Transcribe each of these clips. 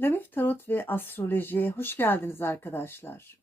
Lamif Tarot ve Astroloji'ye hoş geldiniz arkadaşlar.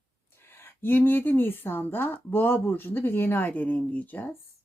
27 Nisan'da Boğa Burcu'nda bir yeni ay deneyimleyeceğiz.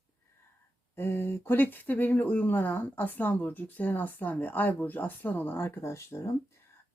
Ee, kolektifte benimle uyumlanan Aslan Burcu, Yükselen Aslan ve Ay Burcu Aslan olan arkadaşlarım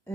e,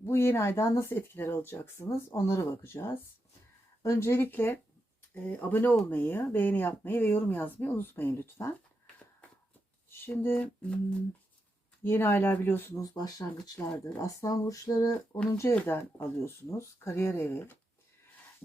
bu yeni aydan nasıl etkiler alacaksınız onlara bakacağız. Öncelikle e, abone olmayı, beğeni yapmayı ve yorum yazmayı unutmayın lütfen. Şimdi... Hmm, Yeni aylar biliyorsunuz başlangıçlardır. Aslan burçları 10. evden alıyorsunuz. Kariyer evi.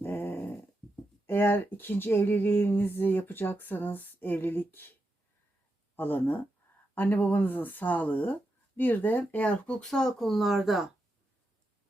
Ee, eğer ikinci evliliğinizi yapacaksanız evlilik alanı, anne babanızın sağlığı, bir de eğer hukuksal konularda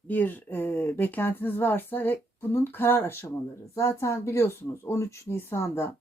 bir e, beklentiniz varsa ve bunun karar aşamaları. Zaten biliyorsunuz 13 Nisan'da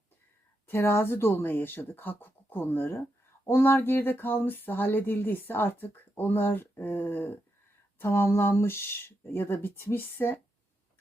terazi dolmayı yaşadık hak hukuk konuları. Onlar geride kalmışsa, halledildiyse artık onlar e, tamamlanmış ya da bitmişse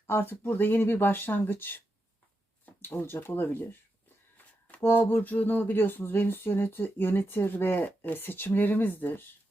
artık burada yeni bir başlangıç olacak olabilir. Boğa burcunu biliyorsunuz Venüs yönetir, yönetir ve e, seçimlerimizdir.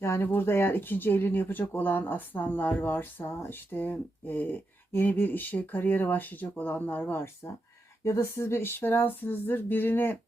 Yani burada eğer ikinci evliliğini yapacak olan aslanlar varsa, işte e, yeni bir işe, kariyere başlayacak olanlar varsa ya da siz bir işverensinizdir, birine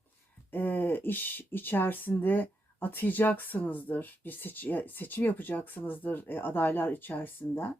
e, iş içerisinde atayacaksınızdır. Bir seç, seçim yapacaksınızdır e, adaylar içerisinden.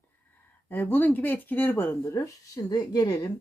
E, bunun gibi etkileri barındırır. Şimdi gelelim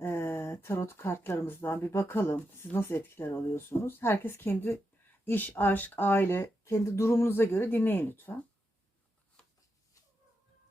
e, tarot kartlarımızdan bir bakalım. Siz nasıl etkiler alıyorsunuz? Herkes kendi iş, aşk, aile, kendi durumunuza göre dinleyin lütfen.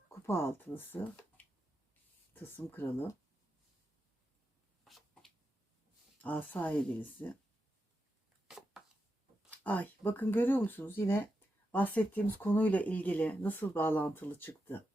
Kupa altılısı, tısım kralı, Asa. Ay bakın görüyor musunuz yine bahsettiğimiz konuyla ilgili nasıl bağlantılı çıktı.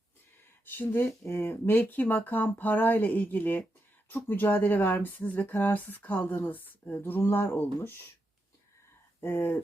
Şimdi e, mevki, makam, parayla ilgili çok mücadele vermişsiniz ve kararsız kaldığınız e, durumlar olmuş. E,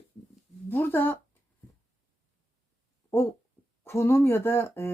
burada o konum ya da e,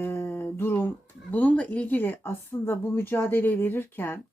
durum bununla ilgili aslında bu mücadeleyi verirken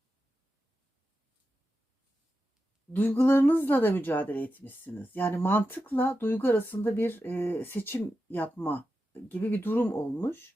duygularınızla da mücadele etmişsiniz. Yani mantıkla duygu arasında bir e, seçim yapma gibi bir durum olmuş.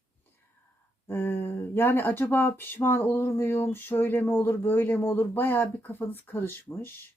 E, yani acaba pişman olur muyum? Şöyle mi olur, böyle mi olur? Baya bir kafanız karışmış.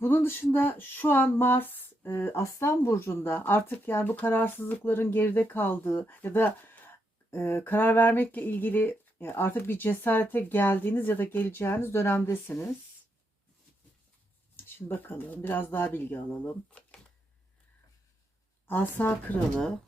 Bunun dışında şu an Mars e, Aslan Burcu'nda artık yani bu kararsızlıkların geride kaldığı ya da e, karar vermekle ilgili e, artık bir cesarete geldiğiniz ya da geleceğiniz dönemdesiniz. Şimdi bakalım biraz daha bilgi alalım. Asa kralı.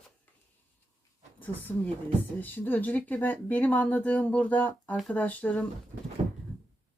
Tılsım yedilisi. Şimdi öncelikle ben, benim anladığım burada arkadaşlarım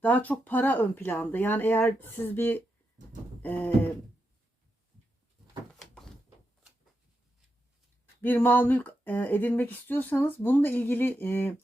daha çok para ön planda. Yani eğer siz bir e, bir mal mülk e, edinmek istiyorsanız bununla ilgili e,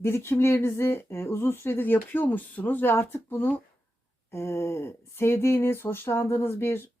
birikimlerinizi e, uzun süredir yapıyormuşsunuz ve artık bunu e, sevdiğiniz, hoşlandığınız bir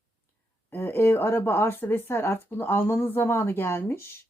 e, ev, araba, arsa vesaire artık bunu almanın zamanı gelmiş.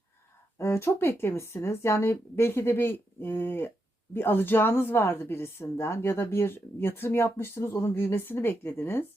E, çok beklemişsiniz. Yani belki de bir e, bir alacağınız vardı birisinden ya da bir yatırım yapmıştınız, onun büyümesini beklediniz.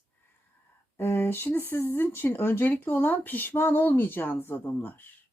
E, şimdi sizin için öncelikli olan pişman olmayacağınız adımlar.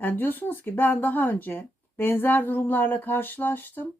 Yani diyorsunuz ki ben daha önce benzer durumlarla karşılaştım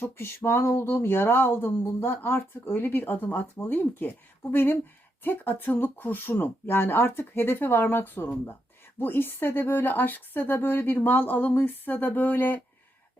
çok pişman olduğum, yara aldım bundan artık öyle bir adım atmalıyım ki bu benim tek atımlık kurşunum. Yani artık hedefe varmak zorunda. Bu işse de böyle, aşksa da böyle bir mal alımıysa da böyle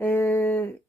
e,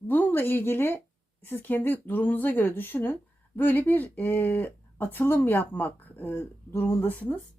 bununla ilgili siz kendi durumunuza göre düşünün. Böyle bir e, atılım yapmak e, durumundasınız.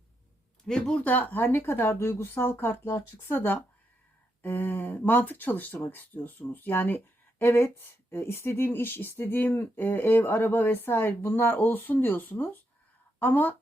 Ve burada her ne kadar duygusal kartlar çıksa da e, mantık çalıştırmak istiyorsunuz. Yani evet e, istediğim iş, istediğim e, ev, araba vesaire bunlar olsun diyorsunuz. Ama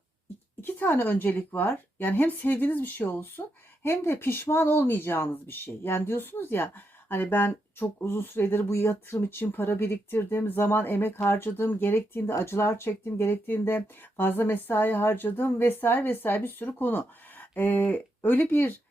iki tane öncelik var. Yani hem sevdiğiniz bir şey olsun hem de pişman olmayacağınız bir şey. Yani diyorsunuz ya hani ben çok uzun süredir bu yatırım için para biriktirdim, zaman emek harcadım, gerektiğinde acılar çektim, gerektiğinde fazla mesai harcadım vesaire vesaire bir sürü konu. Ee, öyle bir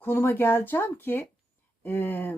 konuma geleceğim ki e,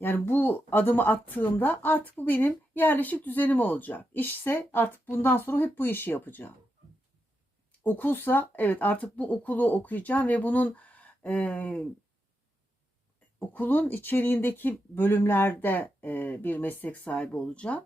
yani bu adımı attığımda artık bu benim yerleşik düzenim olacak. İşse artık bundan sonra hep bu işi yapacağım. okulsa evet artık bu okulu okuyacağım ve bunun e, okulun içeriğindeki bölümlerde e, bir meslek sahibi olacağım.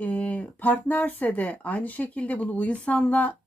E, partnerse de aynı şekilde bunu bu insanla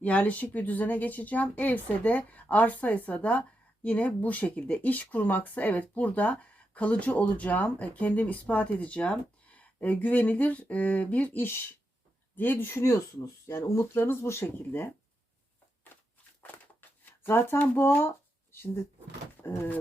yerleşik bir düzene geçeceğim. Evse de arsaysa da yine bu şekilde. İş kurmaksa evet burada kalıcı olacağım, e, kendimi ispat edeceğim. E, güvenilir e, bir iş diye düşünüyorsunuz. Yani umutlarınız bu şekilde. Zaten boğa şimdi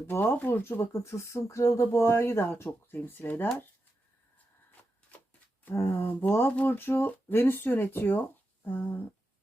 boğa burcu bakın tılsım kralı da boğayı daha çok temsil eder. Boğa burcu Venüs yönetiyor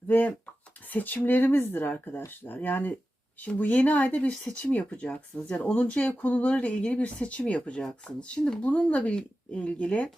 ve seçimlerimizdir arkadaşlar. Yani şimdi bu yeni ayda bir seçim yapacaksınız. Yani 10. ev konularıyla ilgili bir seçim yapacaksınız. Şimdi bununla bir ilgili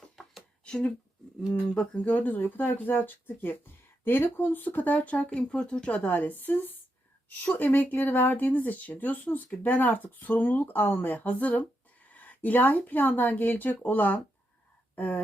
şimdi bakın gördünüz mü o kadar güzel çıktı ki değnek konusu kadar çark imparatorcu adalet. Siz şu emekleri verdiğiniz için diyorsunuz ki ben artık sorumluluk almaya hazırım. İlahi plandan gelecek olan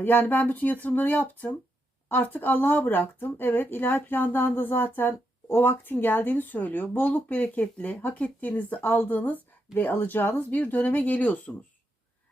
yani ben bütün yatırımları yaptım. Artık Allah'a bıraktım. Evet ilahi plandan da zaten o vaktin geldiğini söylüyor. Bolluk bereketli, hak ettiğinizi aldığınız ve alacağınız bir döneme geliyorsunuz.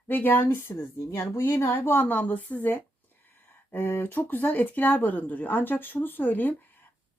Ve gelmişsiniz diyeyim. Yani bu yeni ay bu anlamda size e, çok güzel etkiler barındırıyor. Ancak şunu söyleyeyim.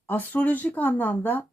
Astrolojik anlamda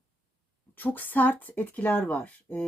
çok sert etkiler var. E,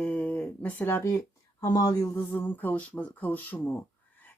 mesela bir hamal yıldızının kavuşma, kavuşumu.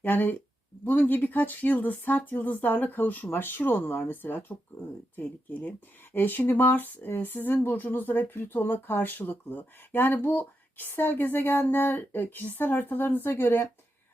Yani bunun gibi birkaç yıldız, sert yıldızlarla kavuşum var. Şiron var mesela çok e, tehlikeli. E, şimdi Mars e, sizin burcunuzda ve Plüton'la karşılıklı. Yani bu kişisel gezegenler, e, kişisel haritalarınıza göre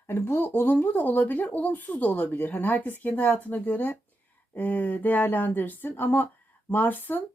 hani bu olumlu da olabilir, olumsuz da olabilir. Hani herkes kendi hayatına göre e, değerlendirsin. Ama Mars'ın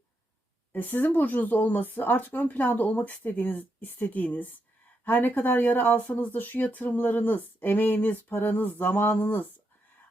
e, sizin burcunuzda olması artık ön planda olmak istediğiniz istediğiniz her ne kadar yara alsanız da şu yatırımlarınız, emeğiniz, paranız, zamanınız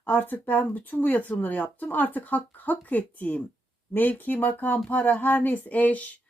artık ben bütün bu yatırımları yaptım. Artık hak, hak ettiğim mevki, makam, para her neyse eş,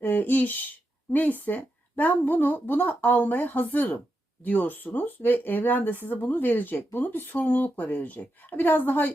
e, iş neyse ben bunu buna almaya hazırım diyorsunuz ve evren de size bunu verecek. Bunu bir sorumlulukla verecek. Biraz daha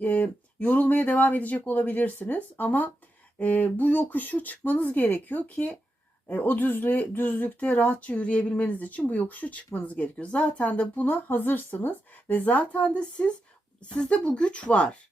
e, yorulmaya devam edecek olabilirsiniz ama e, bu yokuşu çıkmanız gerekiyor ki e, o düzlüğe, düzlükte rahatça yürüyebilmeniz için bu yokuşu çıkmanız gerekiyor. Zaten de buna hazırsınız ve zaten de siz sizde bu güç var.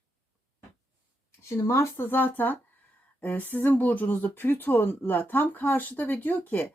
Şimdi Mars zaten e, sizin burcunuzda Plüton'la tam karşıda ve diyor ki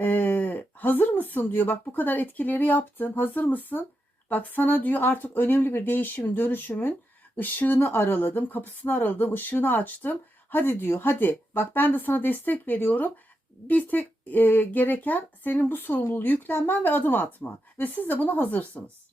e, hazır mısın diyor. Bak bu kadar etkileri yaptın. Hazır mısın? Bak sana diyor artık önemli bir değişimin, dönüşümün ışığını araladım, kapısını araladım, ışığını açtım. Hadi diyor, hadi. Bak ben de sana destek veriyorum bir tek e, gereken senin bu sorumluluğu yüklenmen ve adım atman. Ve siz de buna hazırsınız.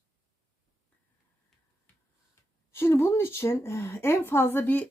Şimdi bunun için en fazla bir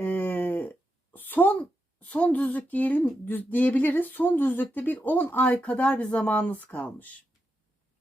e, son son düzlük diyelim diyebiliriz. Son düzlükte bir 10 ay kadar bir zamanınız kalmış.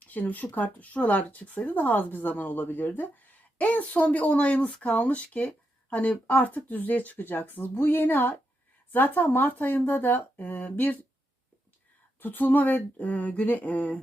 Şimdi şu kart şuralarda çıksaydı daha az bir zaman olabilirdi. En son bir 10 ayınız kalmış ki hani artık düzlüğe çıkacaksınız. Bu yeni ay Zaten Mart ayında da e, bir tutulma ve e, güne, e,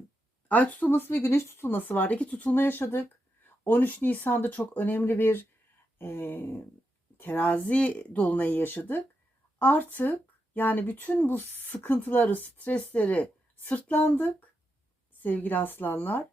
ay tutulması ve güneş tutulması vardı. İki tutulma yaşadık. 13 Nisan'da çok önemli bir e, terazi dolunayı yaşadık. Artık yani bütün bu sıkıntıları, stresleri sırtlandık sevgili aslanlar.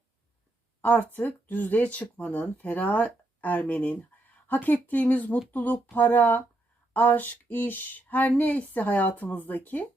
Artık düzlüğe çıkmanın, ferah ermenin, hak ettiğimiz mutluluk, para, aşk, iş, her neyse hayatımızdaki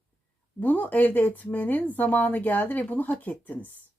bunu elde etmenin zamanı geldi ve bunu hak ettiniz.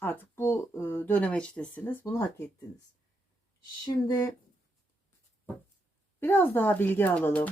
Artık bu e, dönemeçtesiniz. Bunu hak ettiniz. Şimdi biraz daha bilgi alalım.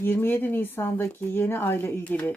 27 Nisan'daki yeni ayla ilgili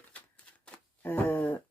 e,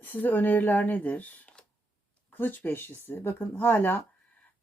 size öneriler nedir? Kılıç beşlisi. Bakın hala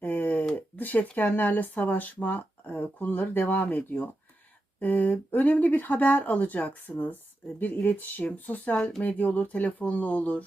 e, dış etkenlerle savaşma e, konuları devam ediyor. E, önemli bir haber alacaksınız. E, bir iletişim, sosyal medya olur, telefonlu olur.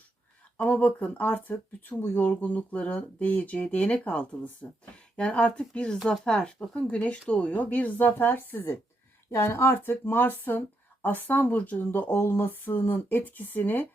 Ama bakın artık bütün bu yorgunlukların değeceği değnek altılısı. Yani artık bir zafer. Bakın güneş doğuyor. Bir zafer sizin. Yani artık Mars'ın Aslan Burcu'nda olmasının etkisini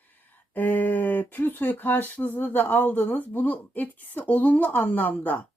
e, Plüto'yu karşınızda da aldınız. Bunu etkisi olumlu anlamda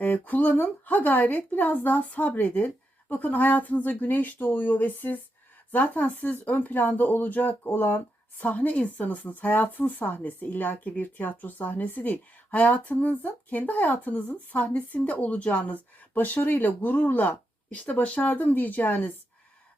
e, kullanın. Ha gayret biraz daha sabredin. Bakın hayatınıza güneş doğuyor ve siz Zaten siz ön planda olacak olan sahne insanısınız. Hayatın sahnesi illaki bir tiyatro sahnesi değil. Hayatınızın, kendi hayatınızın sahnesinde olacağınız başarıyla, gururla işte başardım diyeceğiniz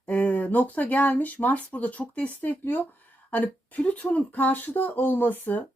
e, nokta gelmiş. Mars burada çok destekliyor. Hani Plüton'un karşıda olması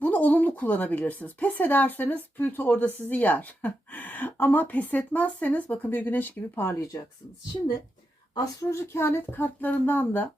bunu olumlu kullanabilirsiniz. Pes ederseniz Plüto orada sizi yer. Ama pes etmezseniz bakın bir güneş gibi parlayacaksınız. Şimdi astroloji kehanet kartlarından da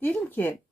diyelim ki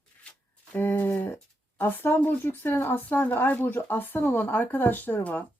e, Aslan Burcu yükselen Aslan ve Ay Burcu Aslan olan arkadaşlarıma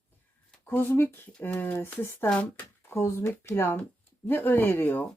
kozmik e, sistem, kozmik plan ne öneriyor?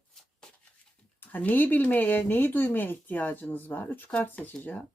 Ha, neyi bilmeye, neyi duymaya ihtiyacınız var? Üç kart seçeceğim.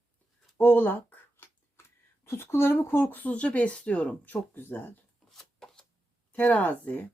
Oğlak. Tutkularımı korkusuzca besliyorum. Çok güzel. Terazi.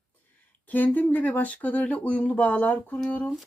Kendimle ve başkalarıyla uyumlu bağlar kuruyorum.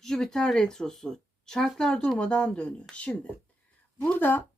Jüpiter retrosu. Çarklar durmadan dönüyor. Şimdi burada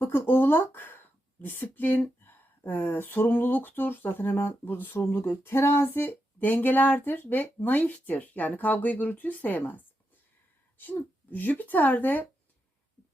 bakın oğlak disiplin, e, sorumluluktur. Zaten hemen burada sorumluluk. Terazi dengelerdir ve naiftir. Yani kavgayı gürültüyü sevmez. Şimdi Jüpiter'de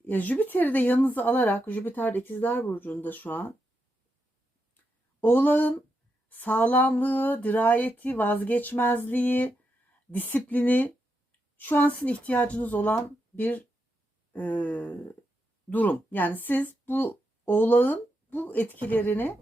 ya Jüpiter'i de yanınıza alarak Jüpiter de ikizler burcunda şu an Oğlağın sağlamlığı, dirayeti, vazgeçmezliği, disiplini şu an sizin ihtiyacınız olan bir e, durum. Yani siz bu oğlağın bu etkilerini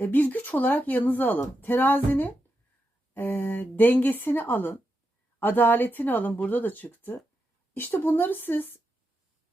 e, bir güç olarak yanınıza alın. Terazinin e, dengesini alın. Adaletini alın. Burada da çıktı. İşte bunları siz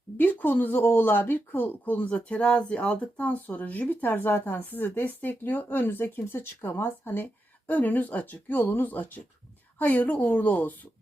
bir konunuza oğlağa, bir kol- kolunuza terazi aldıktan sonra Jüpiter zaten sizi destekliyor. Önünüze kimse çıkamaz. Hani önünüz açık, yolunuz açık. Hayırlı uğurlu olsun.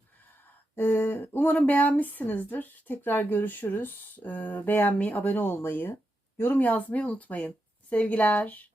Ee, umarım beğenmişsinizdir. Tekrar görüşürüz. Ee, beğenmeyi, abone olmayı, yorum yazmayı unutmayın. Sevgiler.